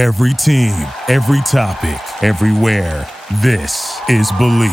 Every team, every topic, everywhere. This is Believe.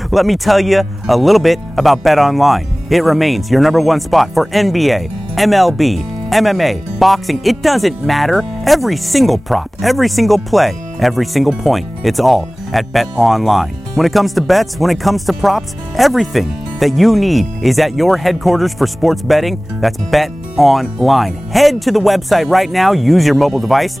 Let me tell you a little bit about Bet Online. It remains your number one spot for NBA, MLB, MMA, boxing. It doesn't matter. Every single prop, every single play, every single point. It's all at Bet Online. When it comes to bets, when it comes to props, everything that you need is at your headquarters for sports betting. That's Bet Online. Head to the website right now, use your mobile device,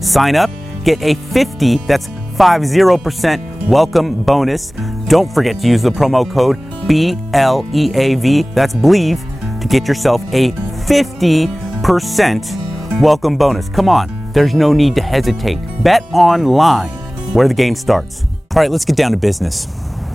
sign up, get a 50, that's 50% welcome bonus. Don't forget to use the promo code BLEAV, that's Believe, to get yourself a 50% welcome bonus. Come on, there's no need to hesitate. Bet online, where the game starts. All right, let's get down to business.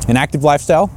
An active lifestyle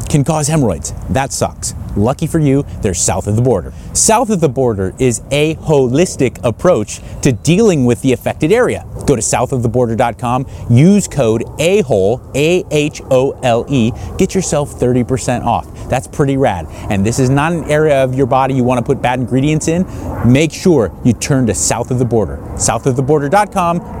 can cause hemorrhoids. That sucks. Lucky for you, they're south of the border. South of the border is a holistic approach to dealing with the affected area. Go to southoftheborder.com, use code AHOLE, A H O L E, get yourself 30% off. That's pretty rad. And this is not an area of your body you want to put bad ingredients in. Make sure you turn to south of the border. Southoftheborder.com,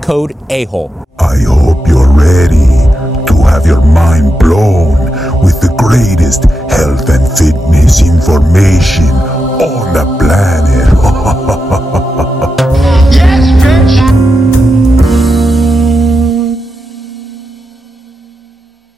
code AHOLE. I hope you're ready have your mind blown with the greatest health and fitness information on the planet. Yes, bitch!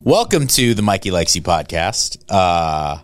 Welcome to the Mikey Likes You podcast. Uh,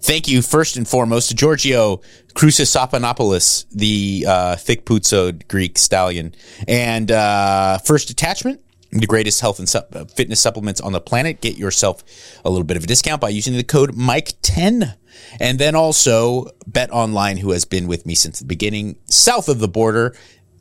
thank you first and foremost to Giorgio Crucisapanopoulos, the uh, thick putzoed Greek stallion, and uh, First Detachment, the greatest health and fitness supplements on the planet. Get yourself a little bit of a discount by using the code Mike10. And then also Bet Online, who has been with me since the beginning, south of the border.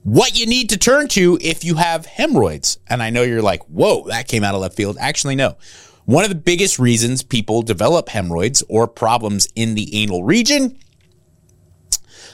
What you need to turn to if you have hemorrhoids. And I know you're like, whoa, that came out of left field. Actually, no. One of the biggest reasons people develop hemorrhoids or problems in the anal region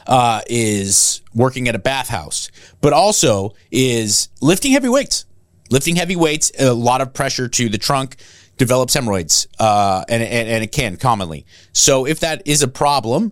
uh, is working at a bathhouse, but also is lifting heavy weights. Lifting heavy weights, a lot of pressure to the trunk develops hemorrhoids, uh, and, and, and it can commonly. So if that is a problem,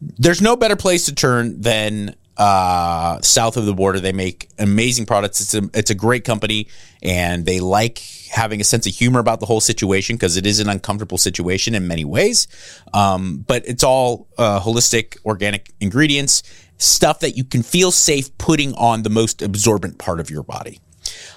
there's no better place to turn than uh, south of the border. They make amazing products. It's a it's a great company, and they like having a sense of humor about the whole situation because it is an uncomfortable situation in many ways. Um, but it's all uh, holistic, organic ingredients, stuff that you can feel safe putting on the most absorbent part of your body.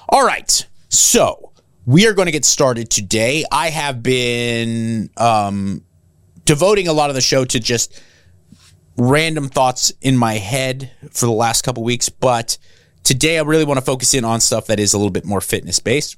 All right, so we are going to get started today. I have been um, devoting a lot of the show to just random thoughts in my head for the last couple weeks, but today I really want to focus in on stuff that is a little bit more fitness based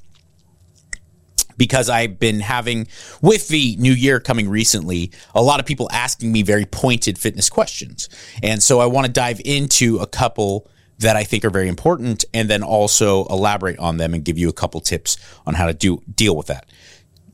because I've been having with the new year coming recently, a lot of people asking me very pointed fitness questions. And so I want to dive into a couple that I think are very important and then also elaborate on them and give you a couple tips on how to do deal with that.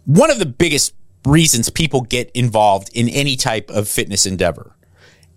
One of the biggest reasons people get involved in any type of fitness endeavor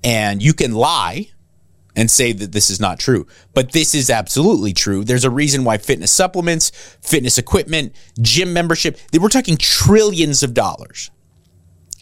and you can lie and say that this is not true, but this is absolutely true. There's a reason why fitness supplements, fitness equipment, gym membership, we're talking trillions of dollars.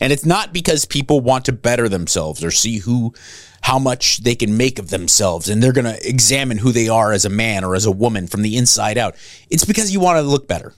And it's not because people want to better themselves or see who how much they can make of themselves and they're going to examine who they are as a man or as a woman from the inside out. It's because you want to look better.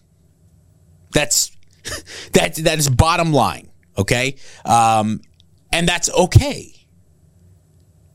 That's that that is bottom line, okay? Um, and that's okay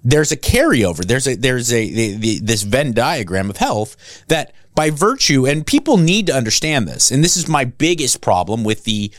there's a carryover. There's a there's a the, the, this Venn diagram of health that by virtue and people need to understand this. And this is my biggest problem with the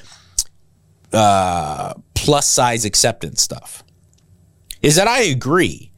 uh, plus size acceptance stuff. Is that I agree.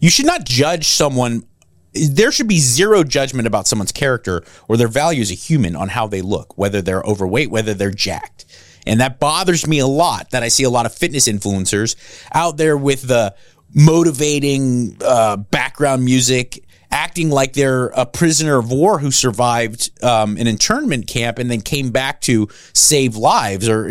You should not judge someone. There should be zero judgment about someone's character or their value as a human on how they look, whether they're overweight, whether they're jacked. And that bothers me a lot that I see a lot of fitness influencers out there with the motivating uh, background music, acting like they're a prisoner of war who survived um, an internment camp and then came back to save lives, or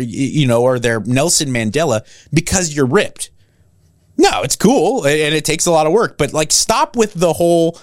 you know, or they're Nelson Mandela because you're ripped. No, it's cool and it takes a lot of work, but like, stop with the whole.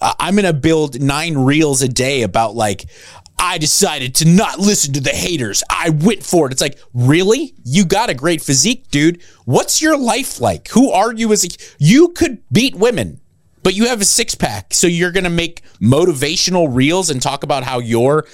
Uh, I'm gonna build nine reels a day about like I decided to not listen to the haters. I went for it. It's like, really? You got a great physique, dude. What's your life like? Who are you as a you could beat women. But you have a six pack. So you're going to make motivational reels and talk about how you're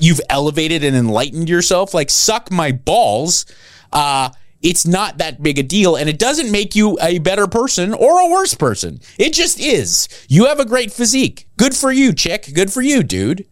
you've elevated and enlightened yourself. Like suck my balls. Uh, it's not that big a deal and it doesn't make you a better person or a worse person. It just is. You have a great physique. Good for you, chick. Good for you, dude.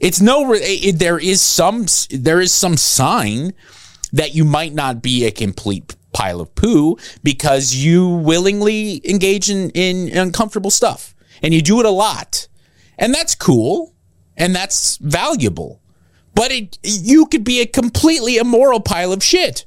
It's no it, there is some there is some sign that you might not be a complete pile of poo because you willingly engage in, in uncomfortable stuff and you do it a lot. And that's cool and that's valuable. But it, you could be a completely immoral pile of shit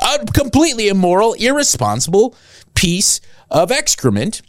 a completely immoral, irresponsible piece of excrement.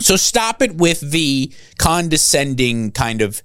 So stop it with the condescending kind of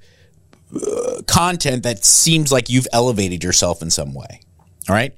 uh, content that seems like you've elevated yourself in some way. All right.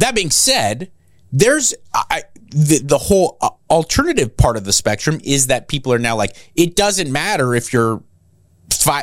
That being said, there's I, the the whole uh, alternative part of the spectrum is that people are now like it doesn't matter if you're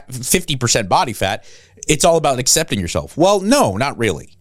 fifty percent body fat. It's all about accepting yourself. Well, no, not really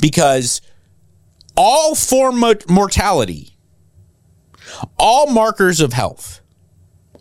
because all form of mortality, all markers of health,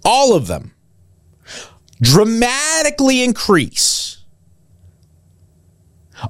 all of them dramatically increase.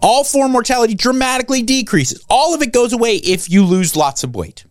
All form mortality dramatically decreases. All of it goes away if you lose lots of weight.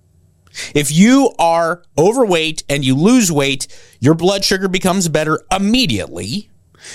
If you are overweight and you lose weight, your blood sugar becomes better immediately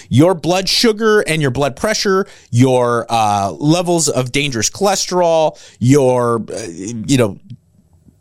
your blood sugar and your blood pressure, your uh, levels of dangerous cholesterol, your uh, you know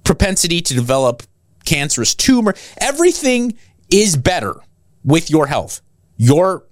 propensity to develop cancerous tumor, everything is better with your health. Your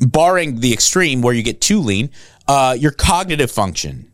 barring the extreme where you get too lean, uh, your cognitive function,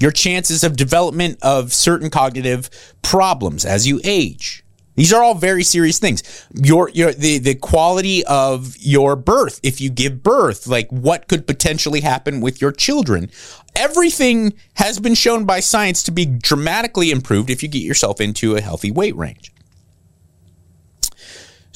your chances of development of certain cognitive problems as you age these are all very serious things. Your your the the quality of your birth, if you give birth, like what could potentially happen with your children. Everything has been shown by science to be dramatically improved if you get yourself into a healthy weight range.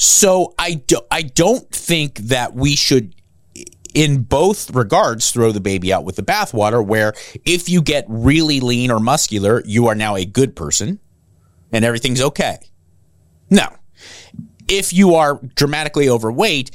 So I do, I don't think that we should in both regards throw the baby out with the bathwater where if you get really lean or muscular, you are now a good person and everything's okay. No. If you are dramatically overweight,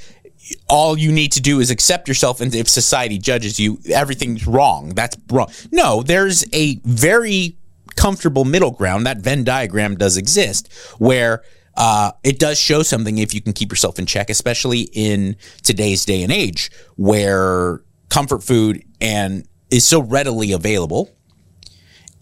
all you need to do is accept yourself and if society judges you everything's wrong that's wrong no there's a very comfortable middle ground that venn diagram does exist where uh, it does show something if you can keep yourself in check especially in today's day and age where comfort food and is so readily available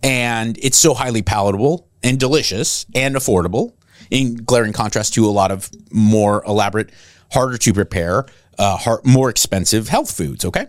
and it's so highly palatable and delicious and affordable in glaring contrast to a lot of more elaborate, harder to prepare, uh, hard, more expensive health foods. Okay,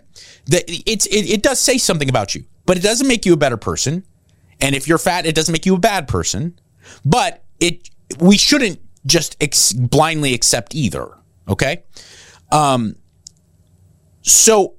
it's it, it does say something about you, but it doesn't make you a better person. And if you're fat, it doesn't make you a bad person. But it we shouldn't just ex- blindly accept either. Okay, um, so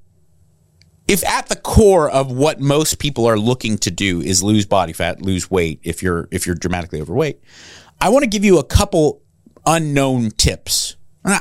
if at the core of what most people are looking to do is lose body fat, lose weight, if you're if you're dramatically overweight, I want to give you a couple unknown tips. I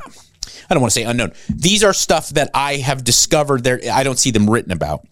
don't want to say unknown. These are stuff that I have discovered there. I don't see them written about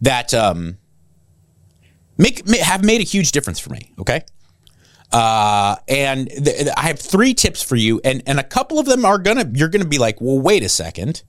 that um, make have made a huge difference for me. Okay. Uh, and th- I have three tips for you, and and a couple of them are gonna you're gonna be like, well, wait a second,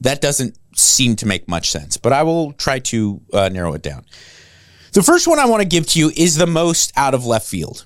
that doesn't seem to make much sense. But I will try to uh, narrow it down. The first one I want to give to you is the most out of left field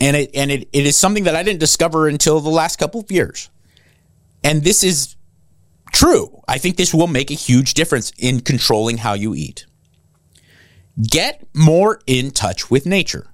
and it and it, it is something that I didn't discover until the last couple of years. And this is true. I think this will make a huge difference in controlling how you eat. Get more in touch with nature.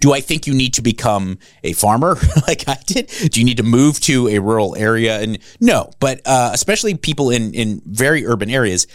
Do I think you need to become a farmer like I did? Do you need to move to a rural area? And no, but uh, especially people in in very urban areas,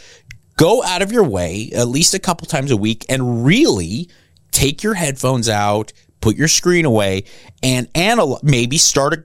go out of your way at least a couple times a week and really take your headphones out, put your screen away and analyze, maybe start a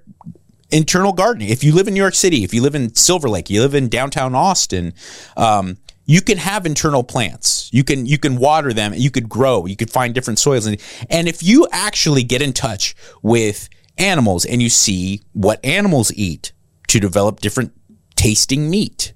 internal gardening. If you live in New York City, if you live in Silver Lake, you live in downtown Austin, um, you can have internal plants. You can you can water them. You could grow. You could find different soils, and and if you actually get in touch with animals and you see what animals eat to develop different tasting meat,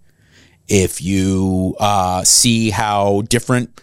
if you uh, see how different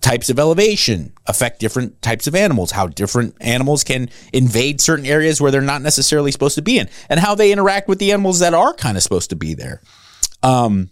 types of elevation affect different types of animals, how different animals can invade certain areas where they're not necessarily supposed to be in, and how they interact with the animals that are kind of supposed to be there. Um,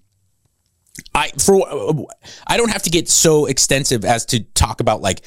I for I don't have to get so extensive as to talk about like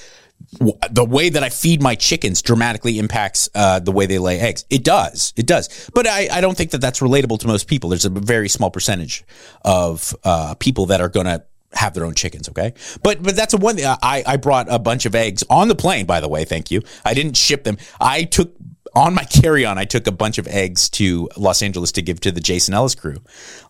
the way that I feed my chickens dramatically impacts uh, the way they lay eggs. It does, it does, but I, I don't think that that's relatable to most people. There's a very small percentage of uh, people that are going to have their own chickens. Okay, but but that's a one. I I brought a bunch of eggs on the plane. By the way, thank you. I didn't ship them. I took on my carry on, I took a bunch of eggs to Los Angeles to give to the Jason Ellis crew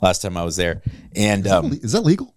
last time I was there. And um, Is that legal?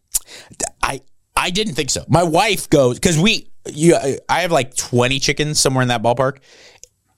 I I didn't think so. My wife goes because we you I have like twenty chickens somewhere in that ballpark.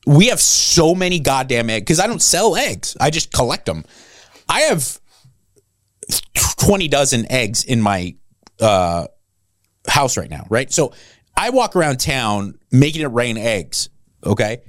We have so many goddamn eggs because I don't sell eggs. I just collect them. I have twenty dozen eggs in my uh, house right now. Right, so I walk around town making it rain eggs. Okay,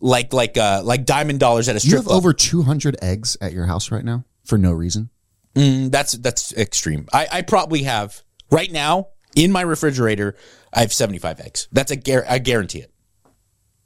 like like uh like diamond dollars at a strip. You have club. over 200 eggs at your house right now for no reason. Mm, that's that's extreme. I, I probably have right now in my refrigerator. I have seventy five eggs. That's a gar- I guarantee it.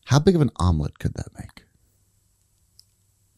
How big of an omelet could that make?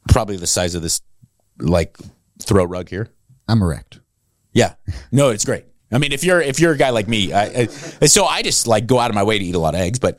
Probably the size of this like throw rug here. I'm erect. Yeah, no, it's great. I mean, if you're if you're a guy like me, I, I, so I just like go out of my way to eat a lot of eggs. But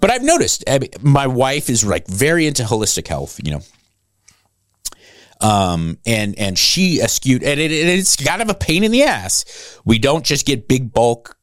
but I've noticed I mean, my wife is like very into holistic health. You know. Um and and she eschewed and it, it's kind of a pain in the ass. We don't just get big bulk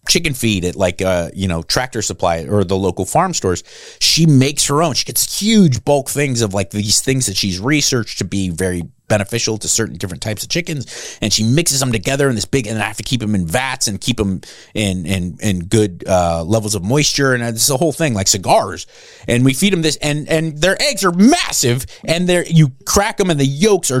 chicken feed at like uh you know tractor supply or the local farm stores she makes her own she gets huge bulk things of like these things that she's researched to be very beneficial to certain different types of chickens and she mixes them together in this big and I have to keep them in vats and keep them in in in good uh levels of moisture and it's the whole thing like cigars and we feed them this and and their eggs are massive and they're you crack them and the yolks are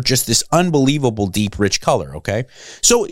just this unbelievable deep rich color okay so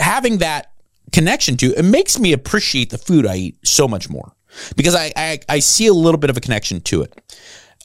having that connection to, it makes me appreciate the food I eat so much more because I I, I see a little bit of a connection to it.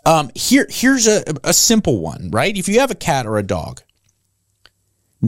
Um, here here's a, a simple one, right? If you have a cat or a dog,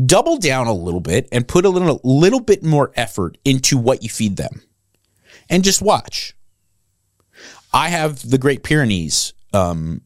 double down a little bit and put a little little bit more effort into what you feed them, and just watch. I have the Great Pyrenees um,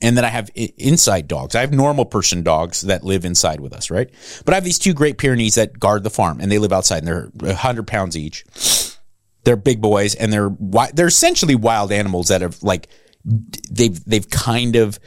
and then I have inside dogs. I have normal person dogs that live inside with us, right? But I have these two Great Pyrenees that guard the farm, and they live outside, and they're hundred pounds each. They're big boys, and they're they're essentially wild animals that have like they've they've kind of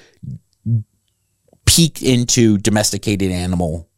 peeked into domesticated animal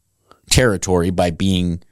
territory by being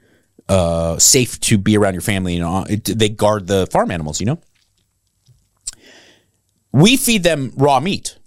uh, safe to be around your family. You know, they guard the farm animals. You know, we feed them raw meat.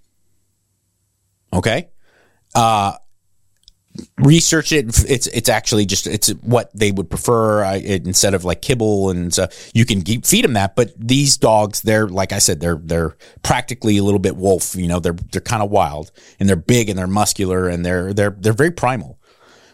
Okay. Uh, research it. It's it's actually just it's what they would prefer I, it, instead of like kibble and so you can keep, feed them that. But these dogs, they're like I said, they're they're practically a little bit wolf. You know, they're they're kind of wild and they're big and they're muscular and they're they're they're very primal.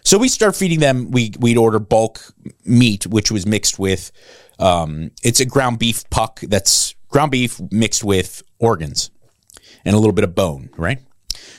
So we start feeding them. We we'd order bulk meat, which was mixed with, um, it's a ground beef puck that's ground beef mixed with organs and a little bit of bone, right?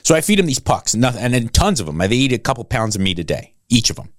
So I feed them these pucks, nothing, and then tons of them. They eat a couple pounds of meat a day, each of them.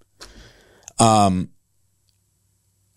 Um,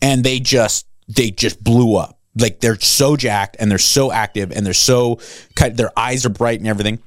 and they just they just blew up. Like they're so jacked and they're so active and they're so. Their eyes are bright and everything.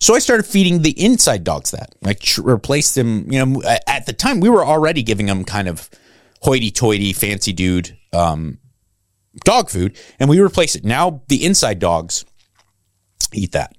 So I started feeding the inside dogs that, tr- replaced them. You know, at the time we were already giving them kind of hoity-toity, fancy dude um, dog food, and we replaced it. Now the inside dogs eat that.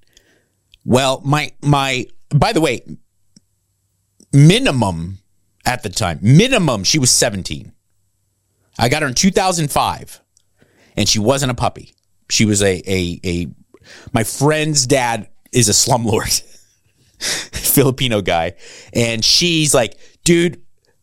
Well, my my by the way, minimum at the time, minimum she was 17. I got her in 2005 and she wasn't a puppy. She was a a a my friend's dad is a slumlord. Filipino guy and she's like, "Dude,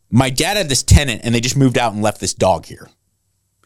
my dad had this tenant and they just moved out and left this dog here."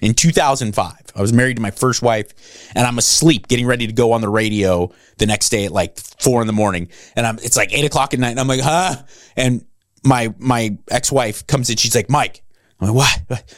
In 2005. I was married to my first wife, and I'm asleep, getting ready to go on the radio the next day at like four in the morning, and I'm it's like eight o'clock at night, and I'm like, huh? And my my ex wife comes in, she's like, Mike, I'm like, what?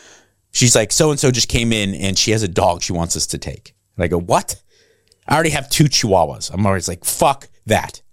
She's like, so and so just came in, and she has a dog she wants us to take, and I go, what? I already have two chihuahuas. I'm always like, fuck that.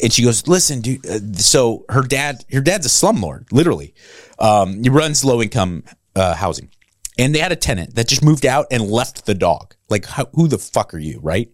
And she goes, listen, dude. Uh, so her dad, her dad's a slumlord, literally. Um, he runs low income uh, housing, and they had a tenant that just moved out and left the dog. Like, how, who the fuck are you, right?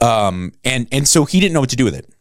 Um, and and so he didn't know what to do with it.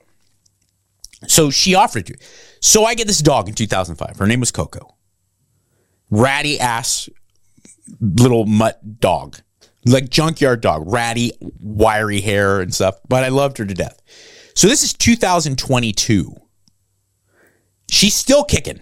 So she offered to. So I get this dog in 2005. Her name was Coco. Ratty ass little mutt dog, like junkyard dog, ratty, wiry hair and stuff. But I loved her to death. So this is 2022. She's still kicking.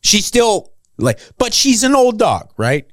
She's still like, but she's an old dog, right?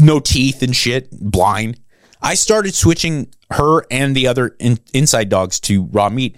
No teeth and shit, blind. I started switching her and the other in, inside dogs to raw meat,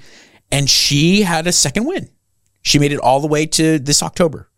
and she had a second win. She made it all the way to this October.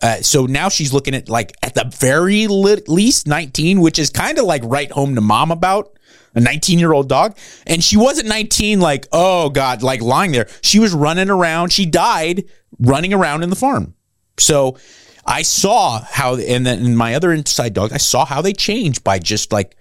Uh, so now she's looking at like at the very li- least 19, which is kind of like right home to mom about a 19 year old dog. And she wasn't 19, like, oh God, like lying there. She was running around. She died running around in the farm. So I saw how, and then in my other inside dog, I saw how they changed by just like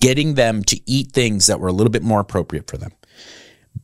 getting them to eat things that were a little bit more appropriate for them.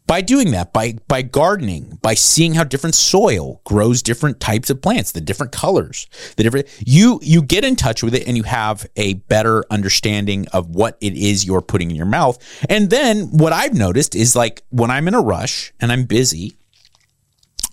By doing that by by gardening by seeing how different soil grows different types of plants the different colors the different you you get in touch with it and you have a better understanding of what it is you're putting in your mouth. And then what i've noticed is like when i'm in a rush and i'm busy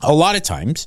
a lot of times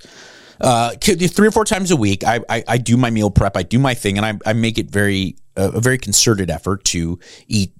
uh, three or four times a week, I, I, I do my meal prep. I do my thing, and I, I make it very a very concerted effort to eat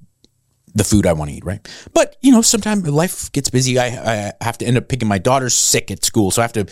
the food I want to eat, right? But you know, sometimes life gets busy. I, I have to end up picking my daughter's sick at school, so I have to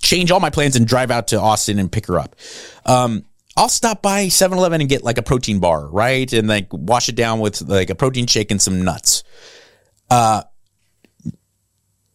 change all my plans and drive out to Austin and pick her up. Um, I'll stop by 7-Eleven and get like a protein bar, right? And like wash it down with like a protein shake and some nuts. Uh,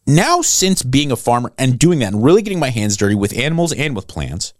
now since being a farmer and doing that and really getting my hands dirty with animals and with plants,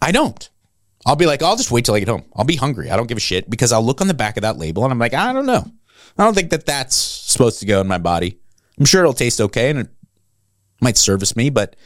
I don't. I'll be like, I'll just wait till I get home. I'll be hungry. I don't give a shit because I'll look on the back of that label and I'm like, I don't know. I don't think that that's supposed to go in my body. I'm sure it'll taste okay and it might service me, but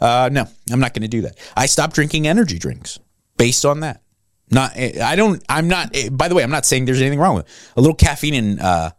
uh, no, I'm not going to do that. I stopped drinking energy drinks based on that. Not, I don't, I'm not, by the way, I'm not saying there's anything wrong with it. A little caffeine and, uh,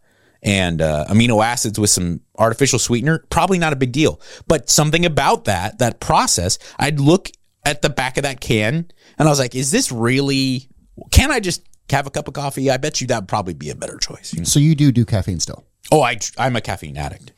and uh, amino acids with some artificial sweetener, probably not a big deal. But something about that, that process, I'd look at the back of that can and I was like, is this really, can I just have a cup of coffee? I bet you that would probably be a better choice. you know? So you do do caffeine still? Oh, I, I'm a caffeine addict.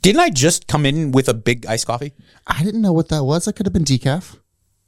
Didn't I just come in with a big iced coffee? I didn't know what that was. That could have been decaf.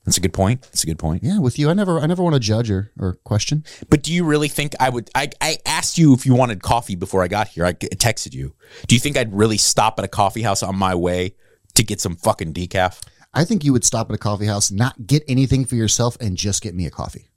That's a good point. That's a good point. Yeah, with you, I never, I never want to judge or, or question. But do you really think I would? I, I asked you if you wanted coffee before I got here. I texted you. Do you think I'd really stop at a coffee house on my way to get some fucking decaf? I think you would stop at a coffee house, not get anything for yourself, and just get me a coffee.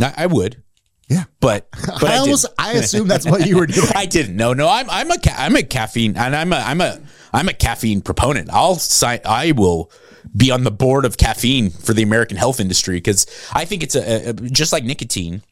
I, I would, Yeah, but but I, I, almost, didn't. I assume that's what you were doing. I didn't. No, no. I'm I'm a ca- I'm a caffeine and I'm a I'm a I'm a caffeine proponent. I'll sign. I will be on the board of caffeine for the American health industry because I think it's a, a just like nicotine.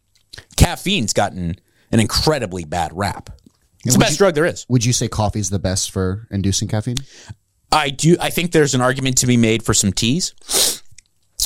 Caffeine's gotten an incredibly bad rap. It's the best you- drug there is. Would you say coffee is the best for inducing caffeine? I do. I think there's an argument to be made for some teas,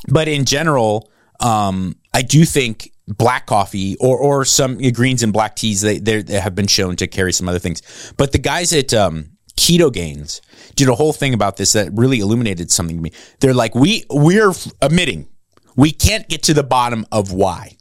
but in general, um, I do think black coffee or or some greens and black teas they they they have been shown to carry some other things. But the guys at um, Ketogains did a whole thing about this that really illuminated something to me. They're like, we we're admitting we can't get to the bottom of why,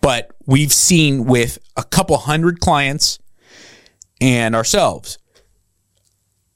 but we've seen with a couple hundred clients and ourselves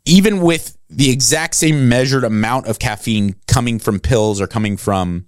even with the exact same measured amount of caffeine coming from pills or coming from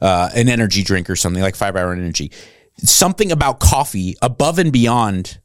uh, an energy drink or something like five hour energy, something about coffee above and beyond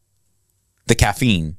the caffeine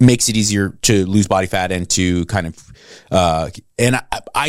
makes it easier to lose body fat and to kind of uh, and I, I,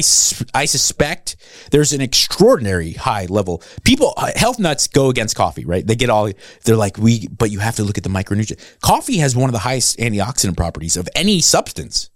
I suspect there's an extraordinary high level. People uh, health nuts go against coffee right? They get all they're like we but you have to look at the micronutrient coffee has one of the highest antioxidant properties of any substance.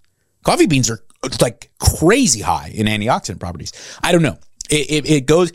Coffee beans are like crazy high in antioxidant properties. I don't know. It, it, it goes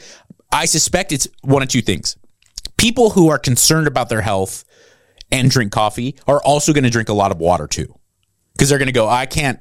i suspect it's one of two things. People who are concerned about their health and drink coffee are also going to drink a lot of water too. Because they're going to go, I can't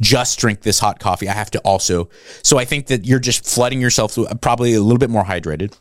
just drink this hot coffee. I have to also. So I think that you're just flooding yourself with probably a little bit more hydrated.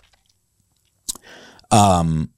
Um,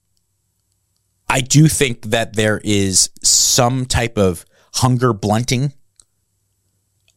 I do think that there is some type of hunger blunting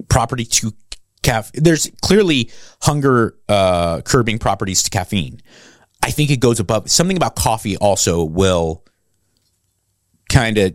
property to Caf- there's clearly hunger uh, curbing properties to caffeine. I think it goes above something about coffee also will kind of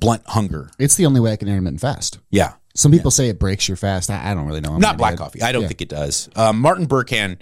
blunt hunger. It's the only way I can intermittent fast. Yeah. Some people say it breaks your fast. I, I don't really know. I'm not black coffee. I don't Yeah. think it does. Um, Martin Berkhan,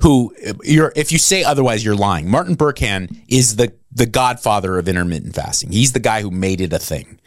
who you're, if you say otherwise, you're lying. Martin Berkhan is the the godfather of intermittent fasting. He's the guy who made it a thing.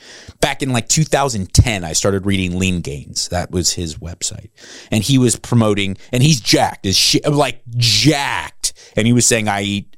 Back in like 2010, I started reading Leangains. That was his website, and he was promoting. And he's jacked, is shit, like jacked, and he was saying I eat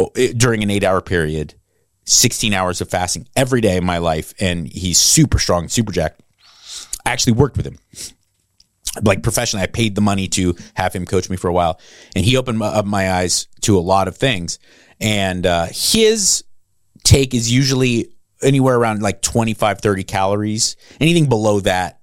oh, during an eight hour period. 16 hours of fasting every day of my life, and he's super strong, super jacked. I actually worked with him like professionally. I paid the money to have him coach me for a while, and he opened up my eyes to a lot of things. And uh, his take is usually anywhere around like 25, 30 calories. Anything below that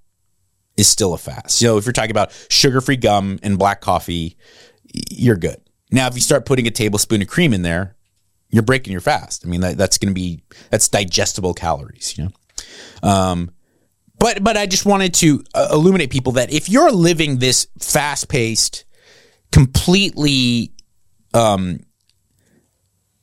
is still a fast. So if you're talking about sugar free gum and black coffee, you're good. Now, if you start putting a tablespoon of cream in there, you're breaking your fast. I mean, that, that's going to be that's digestible calories, you know. Um, but but I just wanted to uh, illuminate people that if you're living this fast paced, completely um,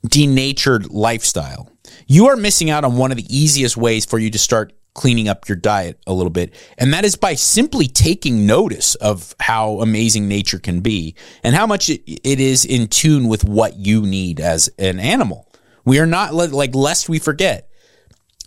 denatured lifestyle, you are missing out on one of the easiest ways for you to start cleaning up your diet a little bit. And that is by simply taking notice of how amazing nature can be and how much it, it is in tune with what you need as an animal. We are not like, lest we forget,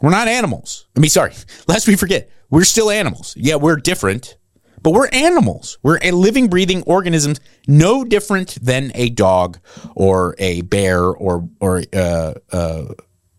we're not animals. I mean, sorry, lest we forget, we're still animals. Yeah, we're different, but we're animals. We're a living, breathing organisms, no different than a dog or a bear or or uh, uh,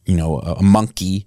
you know a, a monkey.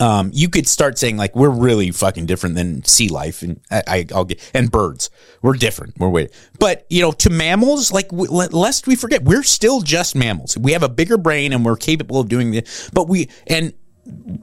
Um, you could start saying like we're really fucking different than sea life, and I, I, I'll get and birds. We're different. We're way, but you know, to mammals, like lest we forget, we're still just mammals. We have a bigger brain and we're capable of doing this. But we and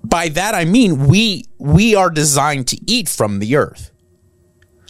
by that I mean we we are designed to eat from the earth.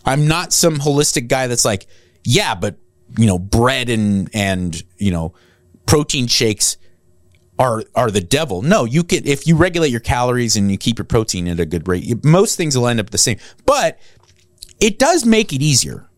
I'm not some holistic guy that's like, yeah, but you know, bread and and you know, protein shakes are are the devil. No, you can if you regulate your calories and you keep your protein at a good rate, most things will end up the same. But it does make it easier.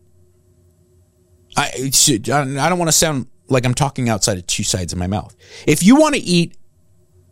I should, I don't want to sound like I'm talking outside of two sides of my mouth. If you want to eat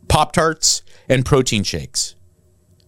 Pop Tarts and protein shakes,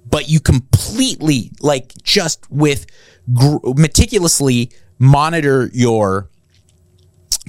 but you completely like just with gr- meticulously monitor your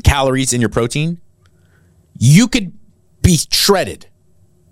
calories and your protein, you could be shredded.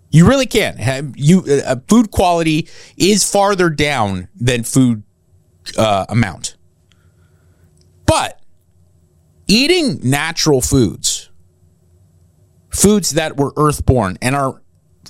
You really can. You uh, food quality is farther down than food uh, amount. But eating natural foods, foods that were earthborn and are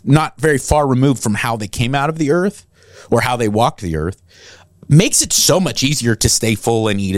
not very far removed from how they came out of the earth or how they walked the earth, makes it so much easier to stay full and eat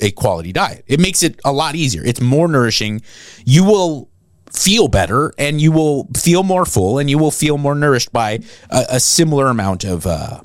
a, a quality diet. It makes it a lot easier. It's more nourishing. You will feel better and you will feel more full and you will feel more nourished by a, a similar amount of uh,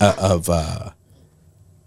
uh, of uh,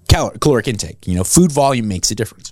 cal- caloric intake. You know, food volume makes a difference.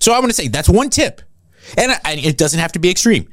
So I want to say that's one tip, and, and it doesn't have to be extreme.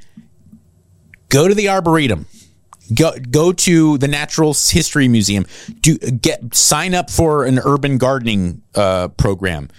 Go to the arboretum. Go go to the Natural History Museum. Do get sign up for an urban gardening uh, program.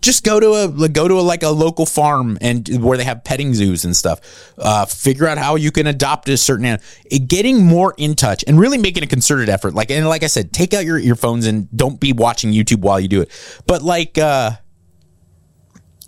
Just go to a go to a, like a local farm and where they have petting zoos and stuff. Uh, figure out how you can adopt a certain animal. Getting more in touch and really making a concerted effort. Like and like I said, take out your earphones and don't be watching YouTube while you do it. But like. uh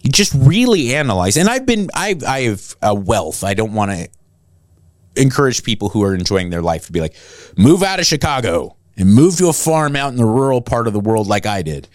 you just really analyze and i've been i i have a wealth i don't want to encourage people who are enjoying their life to be like move out of chicago and move to a farm out in the rural part of the world like i did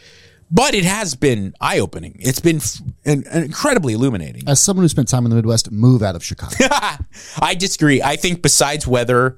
but it has been eye-opening it's been f- in- incredibly illuminating As someone who spent time in the Midwest, move out of Chicago. i disagree i think besides weather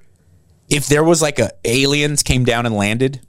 if there was like a aliens came down and landed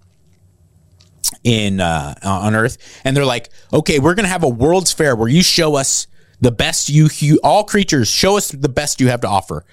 in uh, on Earth, and they're like, okay, we're gonna have a World's Fair where you show us the best you, you all creatures show us the best you have to offer.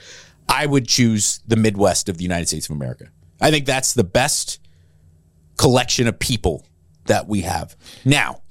I would choose the Midwest of the United States of America. I think that's the best collection of people that we have now.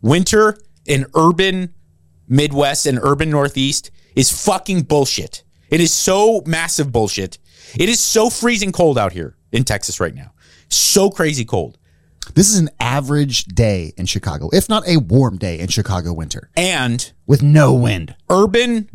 Winter in urban Midwest and urban Northeast is fucking bullshit. It is so massive bullshit. It is so freezing cold out here in Texas right now. So crazy cold. This is an average day in Chicago, if not a warm day in Chicago winter And with no wind. urban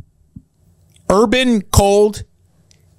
urban cold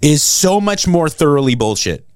is so much more thoroughly bullshit.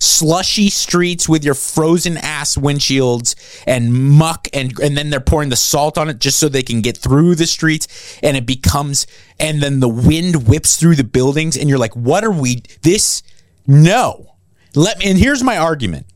Slushy streets with your frozen ass windshields and muck and and then they're pouring the salt on it just so they can get through the streets and it becomes and then the wind whips through the buildings and you're like what are we this no. Let me and here's my argument.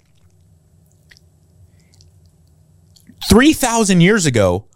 3000 years ago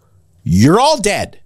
you're all dead.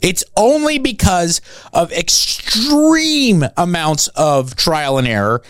It's only because of extreme amounts of trial and error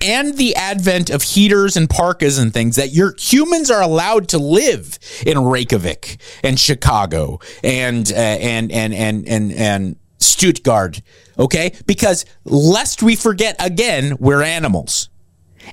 and the advent of heaters and parkas and things that your humans are allowed to live in Reykjavik and Chicago and uh, and and and and and Stuttgart, okay? Because lest we forget again, we're animals.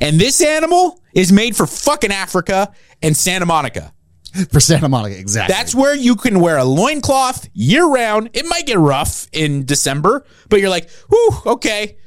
And this animal is made for fucking Africa and Santa Monica. For Santa Monica, exactly. That's where you can wear a loincloth year round. It might get rough in December, but you're like, whew, okay.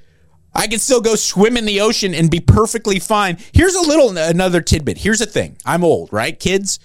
I can still go swim in the ocean and be perfectly fine. Here's a little another tidbit. Here's a thing. I'm old, right, kids?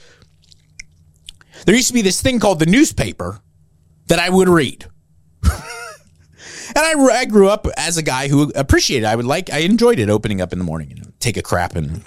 There used to be this thing called the newspaper that I would read. and I, I grew up as a guy who appreciated it. I would like I enjoyed it opening up in the morning, know, take a crap and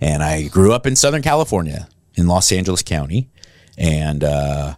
and I grew up in Southern California in Los Angeles County, and uh,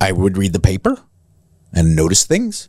I would read the paper and notice things.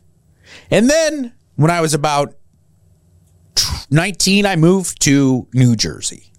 And then when I was about 19, I moved to New Jersey,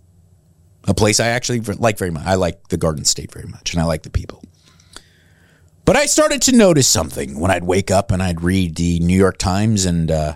a place I actually like very much. I like the Garden State very much, and I like the people. But I started to notice something when I'd wake up and I'd read the New York Times and uh,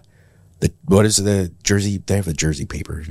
the what is the Jersey? They have a Jersey paper,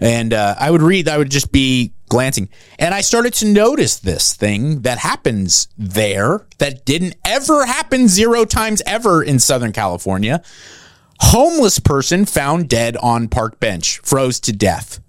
and uh, I would read. I would just be glancing, and I started to notice this thing that happens there that didn't ever happen zero times ever in Southern California. Homeless person found dead on park bench, froze to death.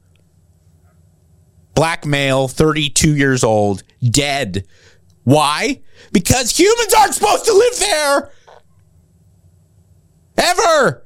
Black male, 32 years old, dead. Why? Because humans aren't supposed to live there. Ever.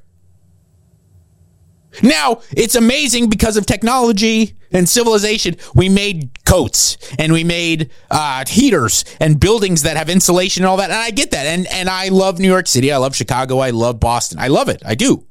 Now, it's amazing because of technology and civilization. We made coats and we made uh, heaters and buildings that have insulation and all that. And I get that. And, and I love New York City. I love Chicago. I love Boston. I love it. I do.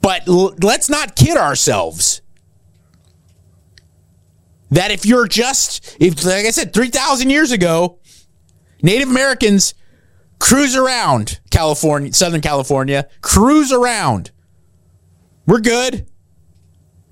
But l- let's not kid ourselves that if you're just, if like I said, 3,000 years ago, Native Americans cruise around California, Southern California, cruise around. We're good.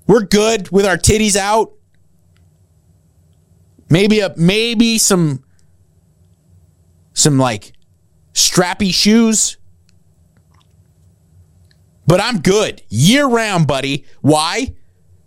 We're good with our titties out. Maybe a maybe some some like strappy shoes. But I'm good year round, buddy. Why?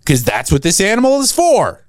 Cuz that's what this animal is for.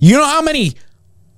You know how many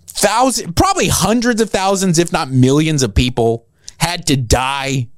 thousands, probably hundreds of thousands, if not millions of people had to die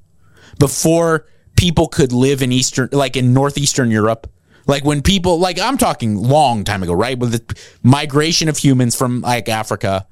before people could live in Eastern, like in Northeastern Europe? Like when people, like I'm talking long time ago, right? With the migration of humans from like Africa,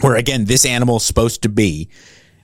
where again, this animal is supposed to be.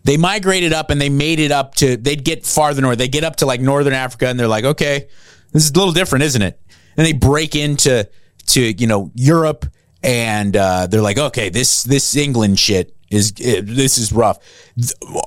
They migrated up and they made it up to, they'd get farther north. They get up to like Northern Africa and they're like, okay, this is a little different, isn't it? And they break into, to you know Europe, and uh, they're like, okay, this this England shit is eh, this is rough,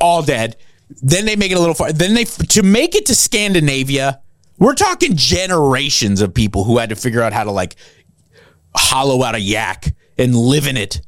all dead. Then they make it a little far. Then they to make it to Scandinavia. We're talking generations of people who had to figure out how to like hollow out a yak and live in it,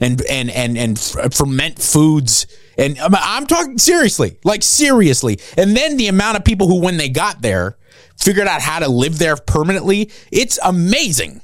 and and and and ferment foods. And I'm, I'm talking seriously, like seriously. And then the amount of people who, when they got there, figured out how to live there permanently. It's amazing.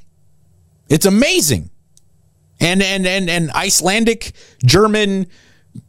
It's amazing. And and and and Icelandic, German,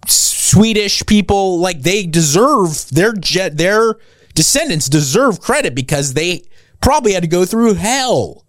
Swedish people like they deserve their jet their descendants deserve credit because they probably had to go through hell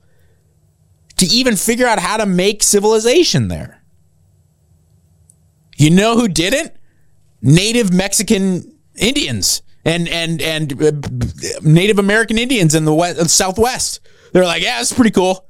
to even figure out how to make civilization there. You know who didn't? Native Mexican Indians and and and uh, Native American Indians in the west, Southwest. They're like, yeah, it's pretty cool.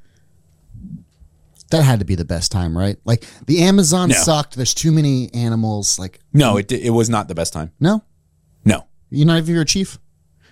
That had to be the best time, right? Like the Amazon No. sucked. There's too many animals. Like No, it it was not the best time. no, No, you're not even your chief.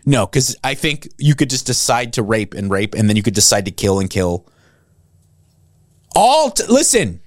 No, because I think you could just decide to rape and rape, and then you could decide to kill and kill. All t- listen,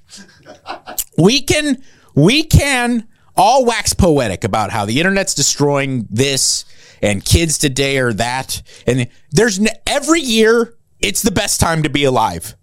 we can we can all wax poetic about how the internet's destroying this and kids today are that, and there's n- every year it's the best time to be alive.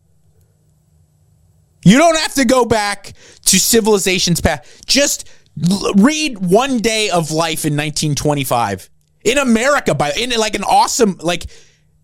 You don't have to go back to civilization's past. Just l- read one day of life in 1925 in America by in like an awesome like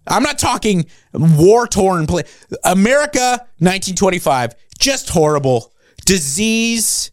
I'm not talking war torn place. America 1925 just horrible. Disease,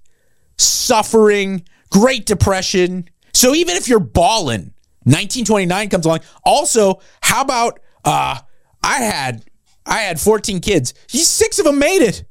suffering, Great Depression. So even if you're balling, 1929 comes along. Also, how about uh I had I had 14 kids. Six of them made it.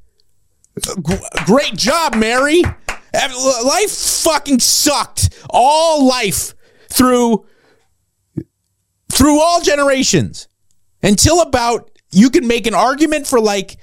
Great job, Mary. Life fucking sucked. All life through through all generations until about you can make an argument for like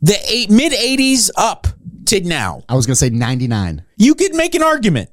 the eight, mid 80s up to now. I was going to say 99. You could make an argument.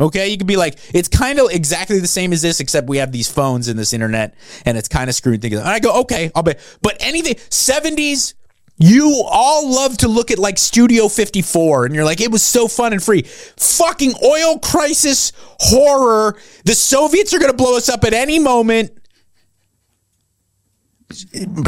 Okay, you could be like, it's kind of exactly the same as this, except we have these phones and this internet, and it's kind of screwed things. up. And I go, okay, I'll bet. But anything, 70s, you all love to look at like Studio 54, and you're like, it was so fun and free. Fucking oil crisis, horror. The Soviets are going to blow us up at any moment.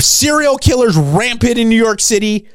Serial killers rampant in New York City.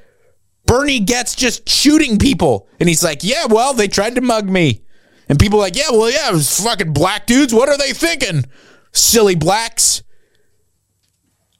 Bernie Goetz just shooting people. And he's like, yeah, well, they tried to mug me. And people are like, yeah, well, yeah, it was fucking black dudes. What are they thinking? Silly blacks.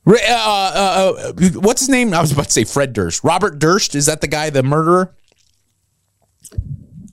Uh, uh, uh, what's his name? I was about to say Fred Durst. Robert Durst. Is that the guy, the murderer?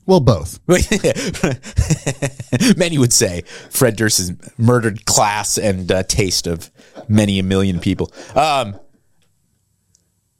Well, both. Many would say Fred Durst has murdered class and uh, taste of many a million people. Um,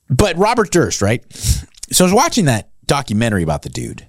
but Robert Durst, right? So I was watching that documentary about the dude,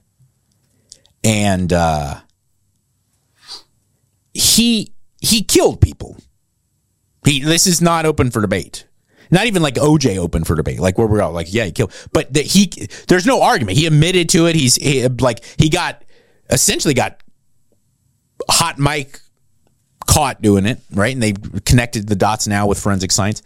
and uh, he he killed people. He this is not open for debate. Not even like OJ open for debate, like where we're all like, yeah, he killed. But he, there's no argument. He admitted to it. He's he, like he got essentially got hot mic caught doing it, right? And they connected the dots now with forensic science.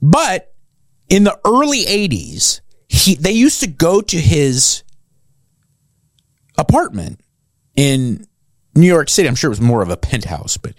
But in the early 80s, he they used to go to his apartment in New York City. I'm sure it was more of a penthouse, but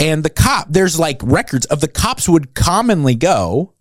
and the cop, there's like records of the cops would commonly go.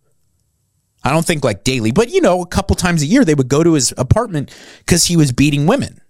I don't think like daily, but you know, a couple times a year they would go to his apartment because he was beating women.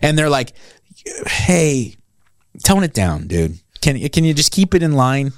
And they're like, hey, tone it down, dude. Can you can you just keep it in line?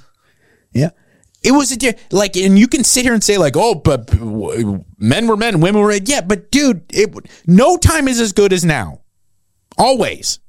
Yeah. It was a like, and you can sit here and say like, oh, but men were men, women were yeah, but dude, it no time is as good as now. Always.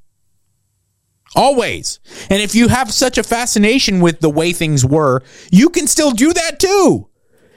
Always. And if you have such a fascination with the way things were, you can still do that too.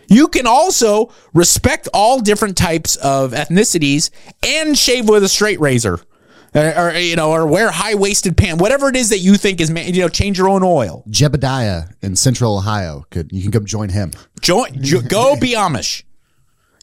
You can also respect all different types of ethnicities and shave with a straight razor. Or, or, you know, or wear high waisted pants, whatever it is that you think is, ma- you know, change your own oil. Jebediah in Central Ohio could you can come join him. Join, jo- go be Amish.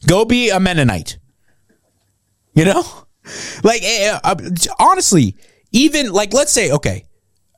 Go be a Mennonite. You know, like eh, uh, honestly, even like let's say, okay,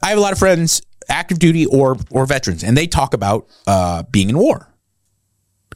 I have a lot of friends, active duty or or veterans, and they talk about uh, being in war,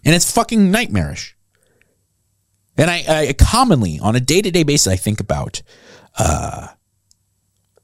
and it's fucking nightmarish. And I, I commonly, on a day to day basis, I think about uh,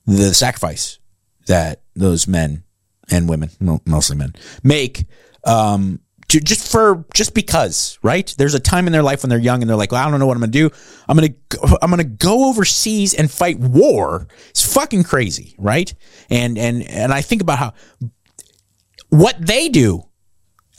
the sacrifice that those men and women, mostly men, make um, to, just for just because, right? There's a time in their life when they're young and they're like, well, I don't know what I'm gonna do. I'm gonna go, I'm gonna go overseas and fight war. It's fucking crazy, right? And and and I think about how what they do.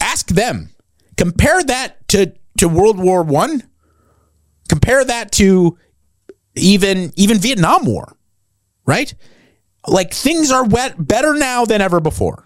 Ask them. Compare that to to World War One. Compare that to even even Vietnam War, right? Like things are wet better now than ever before.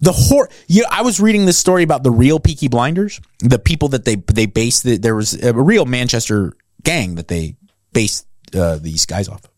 The hor you I was reading this story about the real Peaky Blinders, the people that they they based the, there was a real Manchester gang that they based uh, these guys off of.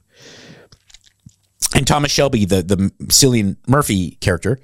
And Thomas Shelby, the the Cillian Murphy character,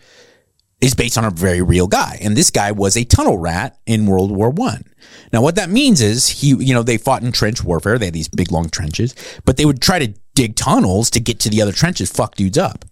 is based on a very real guy. And this guy was a tunnel rat in World War One. Now, what that means is he, you know, they fought in trench warfare. They had these big long trenches, but they would try to dig tunnels to get to the other trenches, fuck dudes up.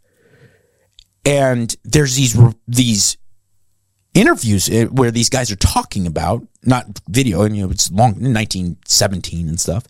And there's these these interviews uh, where these guys are talking about not video, and you know it's long 1917 and stuff,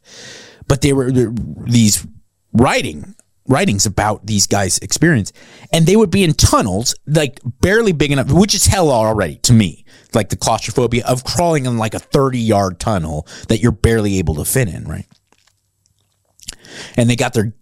but they were these writing writings about these guys' experience, and they would be in tunnels like barely big enough, which is hell already to me. Like the claustrophobia of crawling in like a 30 yard tunnel that you're barely able to fit in, right? And they got their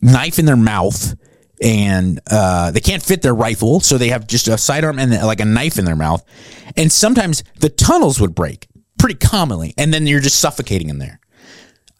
knife in their mouth and uh, they can't fit their rifle, so they have just a sidearm and like a knife in their mouth. And sometimes the tunnels would break pretty commonly, and then you're just suffocating in there.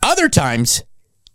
Other times,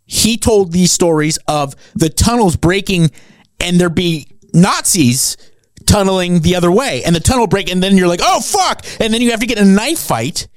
he told these stories of the tunnels breaking and there be Nazis tunneling the other way, and the tunnel break, and then you're like, oh fuck, and then you have to get a knife fight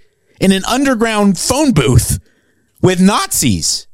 in an underground phone booth with Nazis.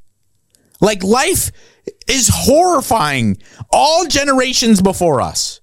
Like life is horrifying. All generations before us.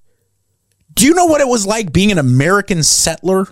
Do you know what it was like being an American settler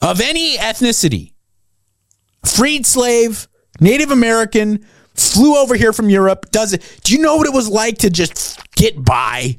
of any ethnicity? Freed slave, Native American, flew over here from Europe, does it. Do you know what it was like to just get by?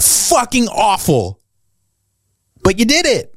Fucking awful. But you did it.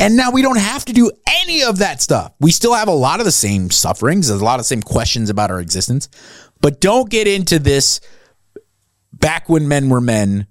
And now we don't have to do any of that stuff. We still have a lot of the same sufferings, a lot of the same questions about our existence. But don't get into this back when men were men.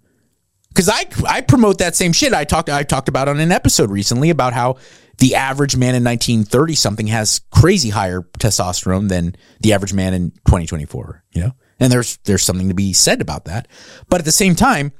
Because I, I promote that same shit. I talked I talked about on an episode recently about how the average man in 1930 something has crazy higher testosterone than the average man in 2024. You know, and there's there's something to be said about that. But at the same time,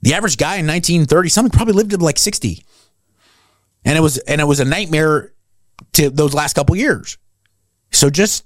the average guy in 1930 something probably lived to like 60 and it was and it was a nightmare to those last couple years. So just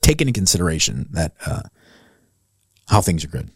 take into consideration that uh, how things are good.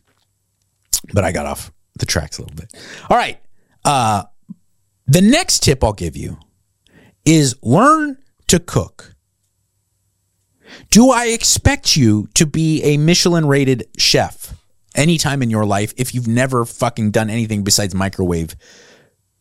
But I got off the tracks a little bit. All right, uh, the next tip I'll give you is learn to cook. Do I expect you to be a Michelin rated chef anytime in your life if you've never fucking done anything besides microwave,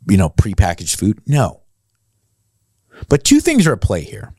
you know, prepackaged food? No. But two things are at play here.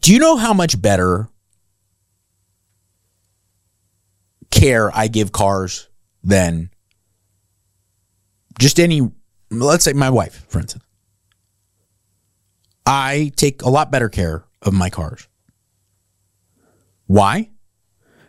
Do you know how much better care I give cars than just any, let's say my wife, for instance? I take a lot better care of my cars. Why?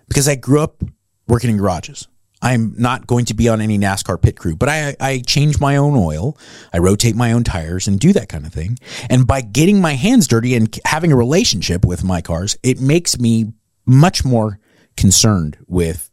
Because I grew up working in garages. I'm not going to be on any NASCAR pit crew, but I, I change my own oil, I rotate my own tires, and do that kind of thing. And by getting my hands dirty and having a relationship with my cars, it makes me much more concerned with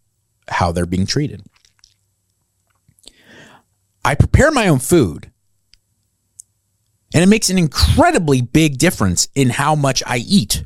how they're being treated. I prepare my own food, and it makes an incredibly big difference in how much I eat.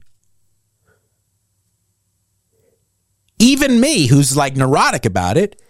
Even me, who's like neurotic about it,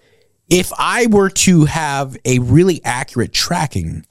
if I were to have a really accurate tracking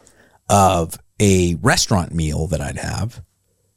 of a restaurant meal that I'd have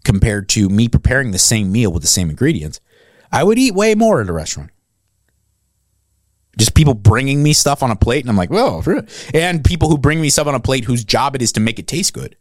compared to me preparing the same meal with the same ingredients, I would eat way more at a restaurant. Just people bringing me stuff on a plate, and I'm like, well, and people who bring me stuff on a plate whose job it is to make it taste good.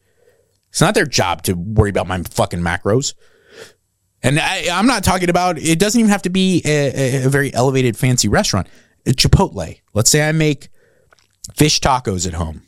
It's not their job to worry about my fucking macros. And I, I'm not talking about, it doesn't even have to be a, a very elevated, fancy restaurant. Chipotle. Let's say I make fish tacos at home.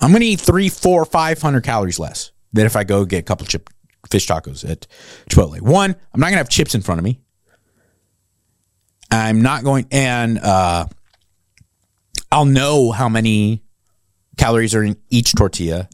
I'm going to eat three, four, 500 calories less than if I go get a couple chip fish tacos at Chipotle. One, I'm not going to have chips in front of me. I'm not going, and uh, I'll know how many calories are in each tortilla.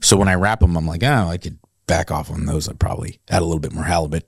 So when I wrap them, I'm like, oh, I could back off on those. I'd probably add a little bit more halibut.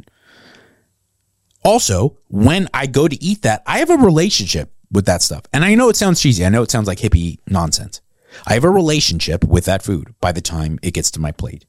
Also, when I go to eat that, I have a relationship with that stuff. And I know it sounds cheesy. I know it sounds like hippie nonsense. I have a relationship with that food by the time it gets to my plate.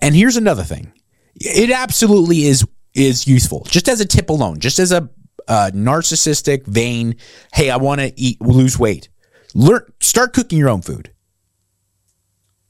And here's another thing. It absolutely is is useful. Just as a tip alone, just as a narcissistic vain, hey, I want to eat lose weight. Learn start cooking your own food.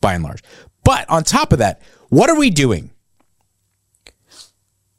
By and large. But on top of that, what are we doing?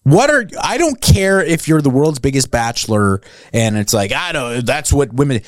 What are I don't care if you're the world's biggest bachelor and it's like I don't that's what women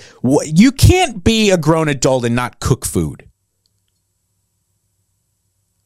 you can't be a grown adult and not cook food.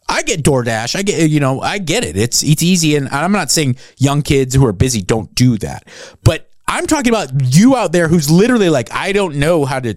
I get DoorDash. I get you know, I get it. It's it's easy and I'm not saying young kids who are busy don't do that. But I'm talking about you out there who's literally like, I don't know how to,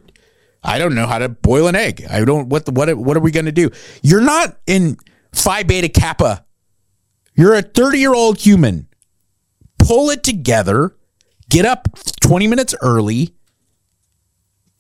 I don't know how to boil an egg. I don't what the, what what are we going to do? You're not in Phi Beta Kappa. You're a 30 year old human. Pull it together. Get up 20 minutes early.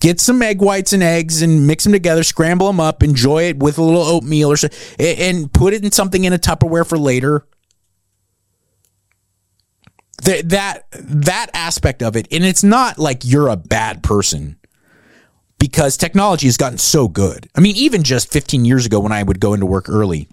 Get some egg whites and eggs and mix them together. Scramble them up. Enjoy it with a little oatmeal or so, and- put it in something in a Tupperware for later. Th- that that aspect of it, and it's not like you're a bad person because technology has gotten so good. I mean, even just 15 years ago when I would go into work early,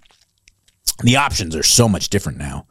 the options are so much different now.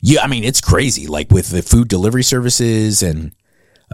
Yeah, I mean, it's crazy. Like with the food delivery services and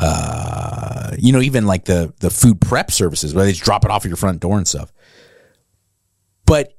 uh, you know, even like the the food prep services where they just drop it off at your front door and stuff. But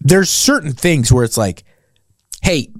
there's certain things where it's like, hey,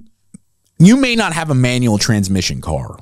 you may not have a manual transmission car.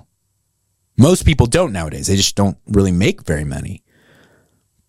Most people don't nowadays. They just don't really make very many.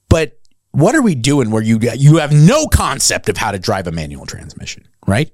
But what are we doing where you you have no concept of how to drive a manual transmission, right?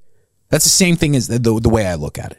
That's the same thing as the, the, the way I look at it.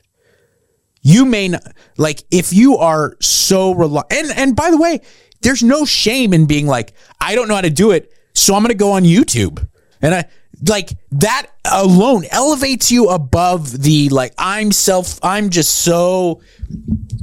You may not like if you are so reliant, and and by the way, there's no shame in being like I don't know how to do it, so I'm going to go on YouTube. And I like that alone elevates you above the like I'm self I'm just so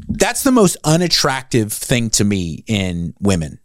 that's the most unattractive thing to me in women.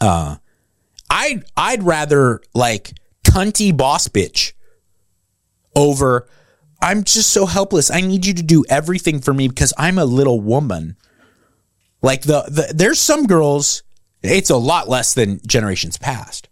Uh I'd I'd rather like cunty boss bitch over I'm just so helpless. I need you to do everything for me because I'm a little woman. Like the, the there's some girls, it's a lot less than generations past.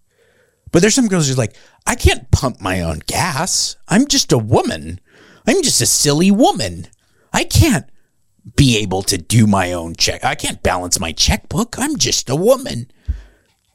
But there's some girls who's like, I can't pump my own gas. I'm just a woman. I'm just a silly woman. I can't be able to do my own check. I can't balance my checkbook. I'm just a woman.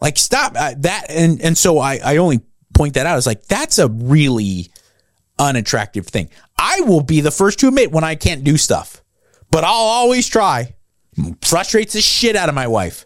Like stop uh, that and and so I I only point that out as like that's a really unattractive thing. I will be the first to admit when I can't do stuff, but I'll always try. Frustrates the shit out of my wife.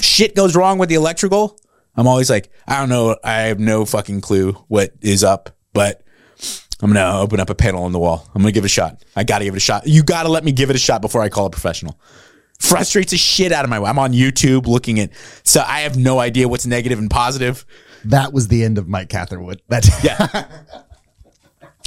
Shit goes wrong with the electrical. I'm always like, I don't know. I have no fucking clue what is up, but I'm going to open up a panel on the wall. I'm going to give it a shot. I got to give it a shot. You got to let me give it a shot before I call a professional. Frustrates the shit out of my. I'm on YouTube looking at, so I have no idea what's negative and positive. That was the end of Mike Catherwood. That Yeah.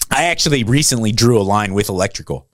I actually recently drew a line with electrical.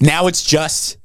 Now it's just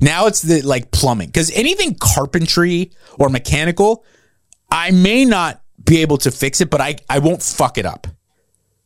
now it's the like plumbing because anything carpentry or mechanical, I may not be able to fix it, but I I won't fuck it up.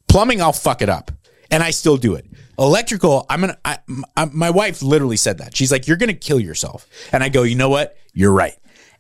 Plumbing, I'll fuck it up, and I still do it. Electrical, I'm gonna. I, my, wife literally said that. She's like, "You're gonna kill yourself," and I go, "You know what? You're right."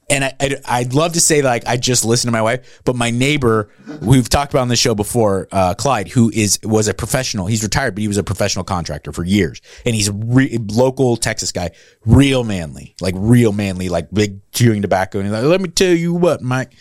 And I, I'd, I'd love to say like I just listen to my wife, but my neighbor, we've talked about on the show before, uh, Clyde, who is was a professional. He's retired, but he was a professional contractor for years, and he's a re- local Texas guy, real manly, like real manly, like big chewing tobacco. And he's like, "Let me tell you what, Mike,"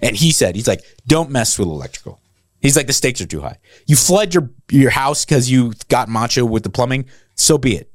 and he said, "He's like, don't mess with electrical." He's like, the stakes are too high. You flood your your house because you got macho with the plumbing. So be it.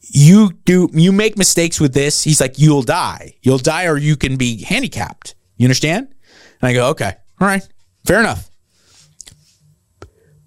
You do you make mistakes with this. He's like you'll die. You'll die or you can be handicapped. You understand? And i go okay. All right. Fair enough.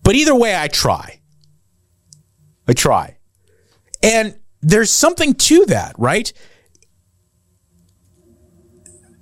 But either way i try. I try. And there's something to that right?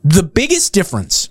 The biggest difference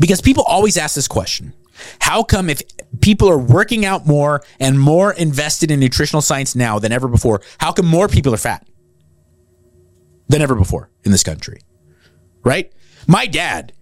because people always ask this question how come if people are working out more and more invested in nutritional science now than ever before, how come more people are fat than ever before in this country? Right? My dad,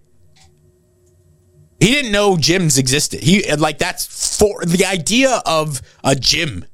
he didn't know gyms existed. He like that's for the idea of a gym.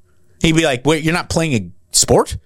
He'd be like, "Wait, you're not playing a sport?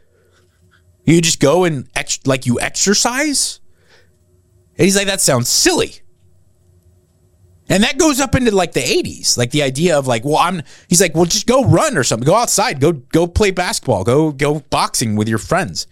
You just go and ex- like you exercise?" And he's like, "That sounds silly." And that goes up into like the 80s, like the idea of like, well, I'm he's like, well, just go run or something. Go outside, go go play basketball, go go boxing with your friends.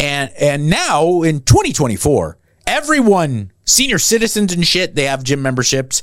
And and now in 2024, everyone, senior citizens and shit, they have gym memberships.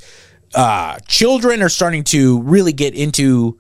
Uh children are starting to really get into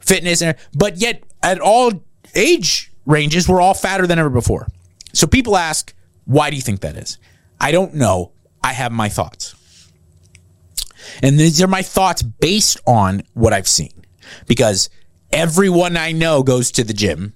fitness and but yet at all age ranges, we're all fatter than ever before. So people ask, why do you think that is? I don't know. I have my thoughts. And these are my thoughts based on what I've seen. Because everyone I know goes to the gym.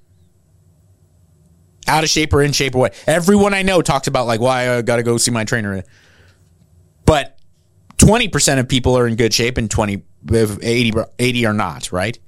Out of shape or in shape or what. Everyone I know talks about like, why well, I gotta go see my trainer. But 20% of people are in good shape and 20, 80, 80 are not, right?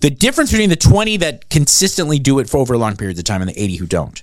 The difference between the 20 that consistently do it for over long periods of time and the 80 who don't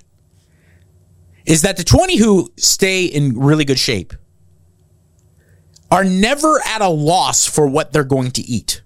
is that the 20 who stay in really good shape are never at a loss for what they're going to eat.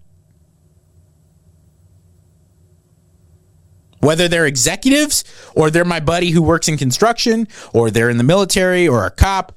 Whether they're executives or they're my buddy who works in construction or they're in the military or a cop,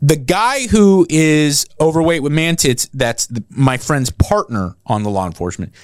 the guy who is overweight with man tits, that's the, my friend's partner on the law enforcement.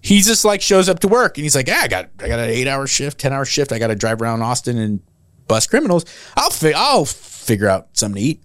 He just like shows up to work and he's like, yeah, I got I got an eight hour shift, ten hour shift. I got to drive around Austin and bust criminals. I'll fi- I'll figure out something to eat.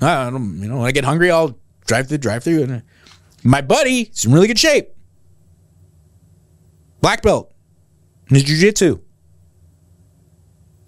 I don't, you know, when I get hungry, I'll drive through drive through. And uh, my buddy is in really good shape. Black belt in jiu-jitsu.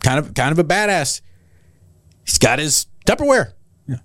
Kind of kind of a badass. He's got his Tupperware. Yeah.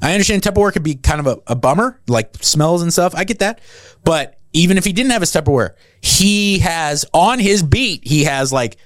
I understand Tupperware could be kind of a, a, bummer, like smells and stuff. I get that. But even if he didn't have his Tupperware, he has on his beat, he has like,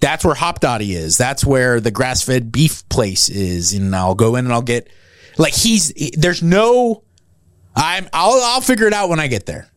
that's where Hop is. That's where the grass fed beef place is. And I'll go in and I'll get, like, he's, there's no, I'm, I'll, I'll figure it out when I get there.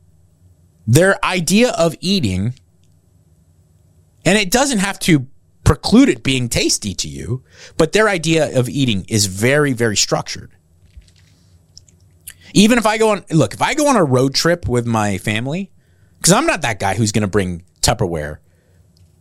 Their idea of eating, and it doesn't have to preclude it being tasty to you, but their idea of eating is very, very structured. Even if I go on, look, if I go on a road trip with my family, because I'm not that guy who's going to bring Tupperware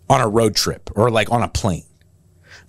on a road trip or like on a plane.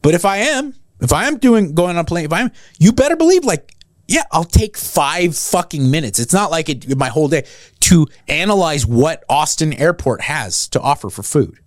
But if I am, if I am doing going on a plane, if I'm, you better believe like, yeah, I'll take five fucking minutes. It's not like it my whole day to analyze what Austin Airport has to offer for food.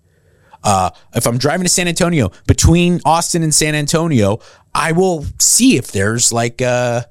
Uh, if I'm driving to San Antonio, between Austin and San Antonio, I will see if there's like uh,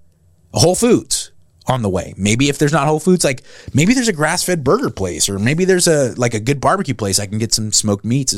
Whole Foods on the way. Maybe if there's not Whole Foods, like maybe there's a grass fed burger place, or maybe there's a like a good barbecue place. I can get some smoked meats.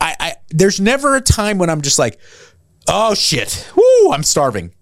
I, I there's never a time when I'm just like, oh shit, whoo, I'm starving.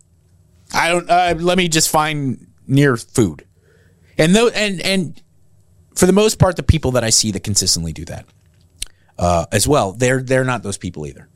I don't. Uh, let me just find near food, and though and and for the most part, the people that I see that consistently do that uh, as well. They're they're not those people either.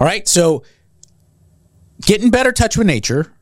All right, so get in better touch with nature.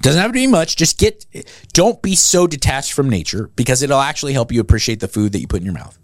Doesn't have to be much. Just get. Don't be so detached from nature because it'll actually help you appreciate the food that you put in your mouth.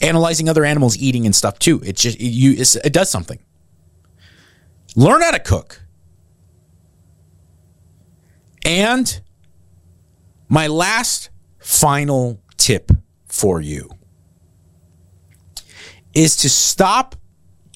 Analyzing other animals eating and stuff too. It just you. It's, it does something. Learn how to cook. And my last final tip for you is to stop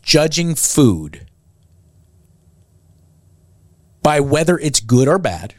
judging food by whether it's good or bad.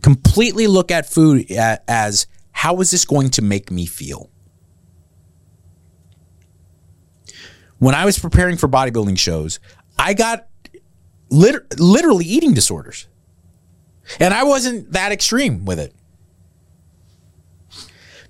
Completely look at food as how is this going to make me feel? When I was preparing for bodybuilding shows, I got lit- literally eating disorders. And I wasn't that extreme with it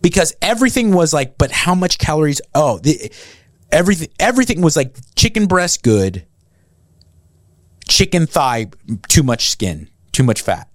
because everything was like, but how much calories? Oh, the, everything everything was like chicken breast good, chicken thigh too much skin, too much fat.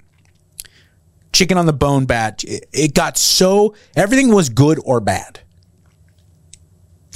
Chicken on the bone bad. It, got so everything was good or bad.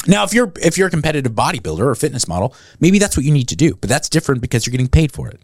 Now, if you're if you're a competitive bodybuilder or fitness model, maybe that's what you need to do, but that's different because you're getting paid for it.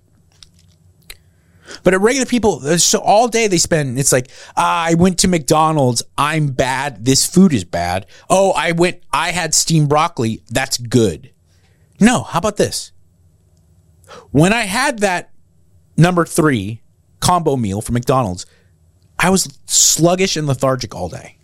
But at regular people, so all day they spend, it's like, ah, I went to McDonald's. I'm bad. This food is bad. Oh, I went, I had steamed broccoli. That's good. No, how about this? When I had that number three combo meal from McDonald's, I was sluggish and lethargic all day.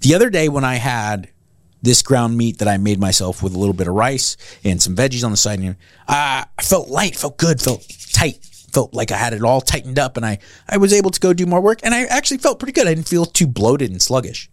The other day when I had this ground meat that I made myself with a little bit of rice and some veggies on the side. And I felt light, felt good, felt tight, felt like I had it all tightened up, and I I was able to go do more work. And I actually felt pretty good. I didn't feel too bloated and sluggish.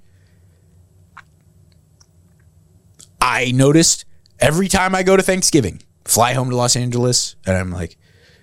I noticed every time I go to Thanksgiving, fly home to Los Angeles, and I'm like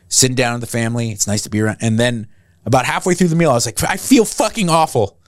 sitting down with the family. It's nice to be around. And then about halfway through the meal, I was like, I feel fucking awful.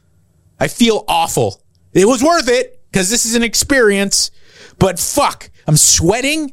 I feel awful. It was worth it because this is an experience. But fuck, I'm sweating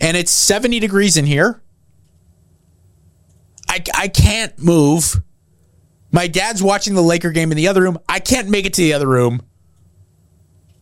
and it's 70 degrees in here. I, I can't move. My dad's watching the Laker game in the other room. I can't make it to the other room.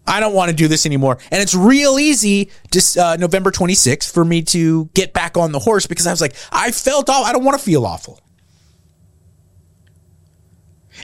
I don't want to do this anymore. And it's real easy just uh, November 26th for me to get back on the horse because I was like, I felt all, I don't want to feel awful.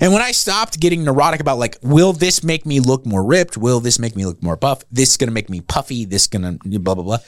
And when I stopped getting neurotic about like, will this make me look more ripped? Will this make me look more buff? This is going to make me puffy. This is going to blah, blah, blah.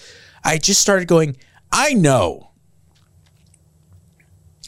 I just started going, I know.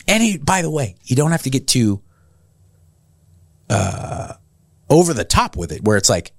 And he, by the way, you don't have to get too uh, over the top with it where it's like,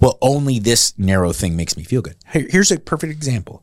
well, only this narrow thing makes me feel good. Here's a perfect example.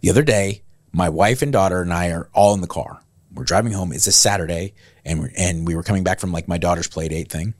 The other day, my wife and daughter and I are all in the car. We're driving home. It's a Saturday, and we're, and we were coming back from like my daughter's play date thing,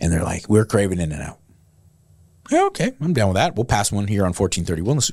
and they're like, "We're craving In and Out." Yeah, okay, I'm down with that. We'll pass one here on 1431. Let's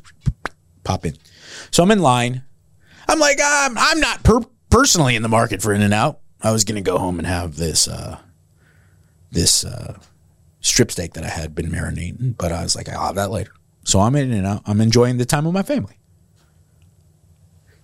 pop in. So I'm in line. I'm like, I'm, I'm not per- personally in the market for In and Out. I was gonna go home and have this uh, this uh, strip steak that I had been marinating, but I was like, I'll have that later. So I'm in and out. I'm enjoying the time with my family.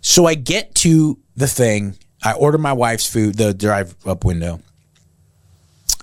So I get to the thing. I order my wife's food, the drive up window,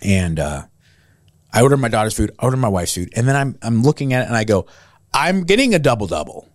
and uh, I order my daughter's food. I order my wife's food, and then I'm I'm looking at it and I go, I'm getting a double double.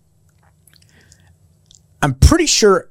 I'm pretty sure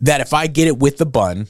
that if I get it with the bun,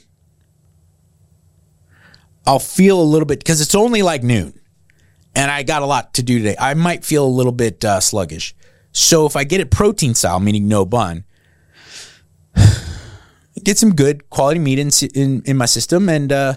I'll feel a little bit because it's only like noon and I got a lot to do today. I might feel a little bit uh, sluggish. So if I get it protein style, meaning no bun, get some good quality meat in in, in my system, and uh,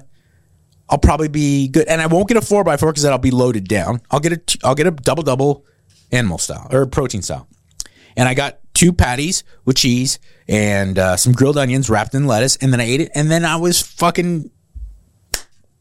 I'll probably be good. And I won't get a four x four because I'll be loaded down. I'll get a I'll get a double double animal style or protein style, and I got two patties with cheese and uh, some grilled onions wrapped in lettuce, and then I ate it, and then I was fucking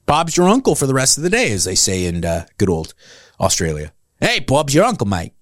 Bob's your uncle for the rest of the day, as they say in uh, good old Australia. Hey, Bob's your uncle, mate.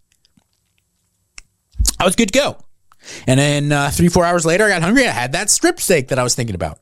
I was good to go. And then uh, three, four hours later, I got hungry. I had that strip steak that I was thinking about.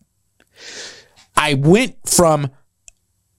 I went from,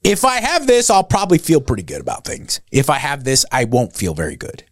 if I have this, I'll probably feel pretty good about things. If I have this, I won't feel very good.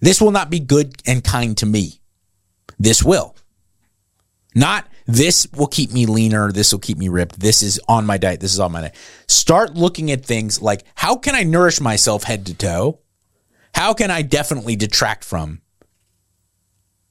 This will not be good and kind to me. This will. Not this will keep me leaner. This will keep me ripped. This is on my diet. This is on my diet. Start looking at things like how can I nourish myself head to toe? How can I definitely detract from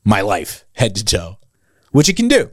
my life head to toe? Which it can do.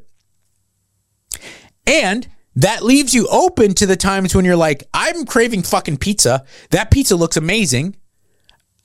And that leaves you open to the times when you're like, I'm craving fucking pizza. That pizza looks amazing.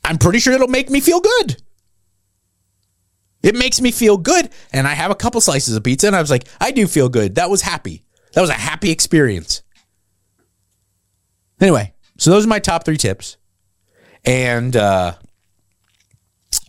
I'm pretty sure it'll make me feel good. It makes me feel good. And I have a couple slices of pizza and I was like, I do feel good. That was happy. That was a happy experience. Anyway, so those are my top three tips. And uh,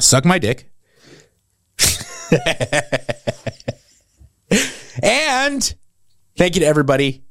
suck my dick. and thank you to everybody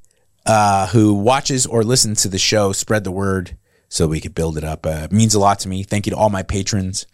uh, who watches or listens to the show. Spread the word so we could build it up. Uh, it means a lot to me. Thank you to all my patrons.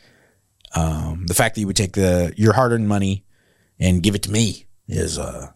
Um, the fact that you would take the your hard earned money and give it to me is uh,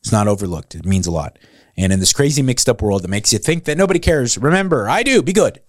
it's not overlooked. It means a lot. And in this crazy mixed up world that makes you think that nobody cares, remember, I do. Be good.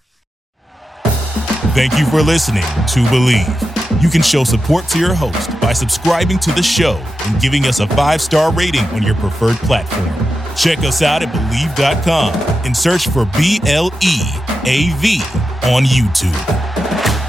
Thank you for listening to Bleav. You can show support to your host by subscribing to the show and giving us a five star rating on your preferred platform. Check us out at Bleav.com and search for B L E A V on YouTube.